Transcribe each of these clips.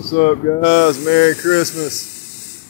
What's up, guys? Merry Christmas.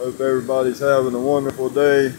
Hope everybody's having a wonderful day.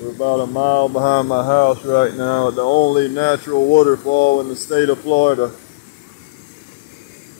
We're about a mile behind my house right now at the only natural waterfall in the state of Florida.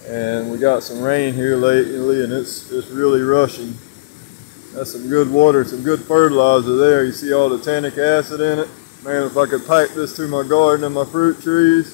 And we got some rain here lately and it's, it's really rushing. That's some good water, some good fertilizer there. You see all the tannic acid in it? Man, if I could pipe this to my garden and my fruit trees,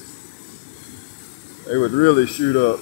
they would really shoot up.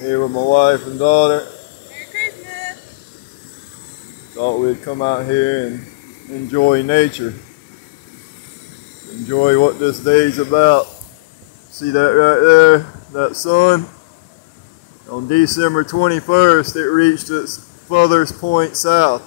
Here with my wife and daughter. Merry Christmas! Thought we'd come out here and enjoy nature. Enjoy what this day's about. See that right there? That sun? On December 21st, it reached its furthest point south.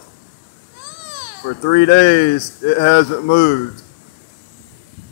For three days, it hasn't moved.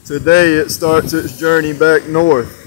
Today, it starts its journey back north.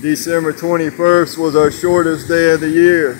December 21st was our shortest day of the year.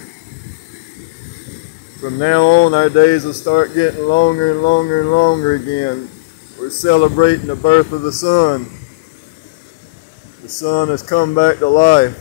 From now on, our days will start getting longer and longer and longer again. We're celebrating the birth of the sun. The sun has come back to life.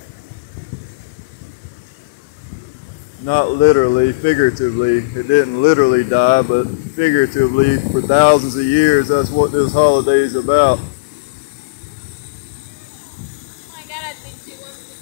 Not literally, figuratively. It didn't literally die, but figuratively, for thousands of years, that's what this holiday is about.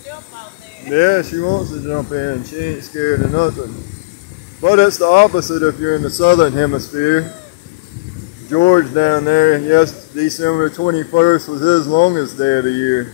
Jump out there. Yeah, she wants to jump in. She ain't scared of nothing. But it's the opposite if you're in the southern hemisphere. George down there, yes, December 21st was his longest day of the year.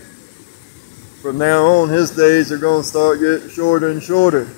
From now on, his days are going to start getting shorter and shorter.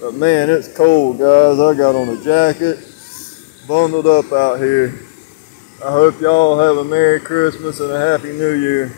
But man, it's cold, guys. I got on a jacket, bundled up out here. I hope y'all have a Merry Christmas and a Happy New Year.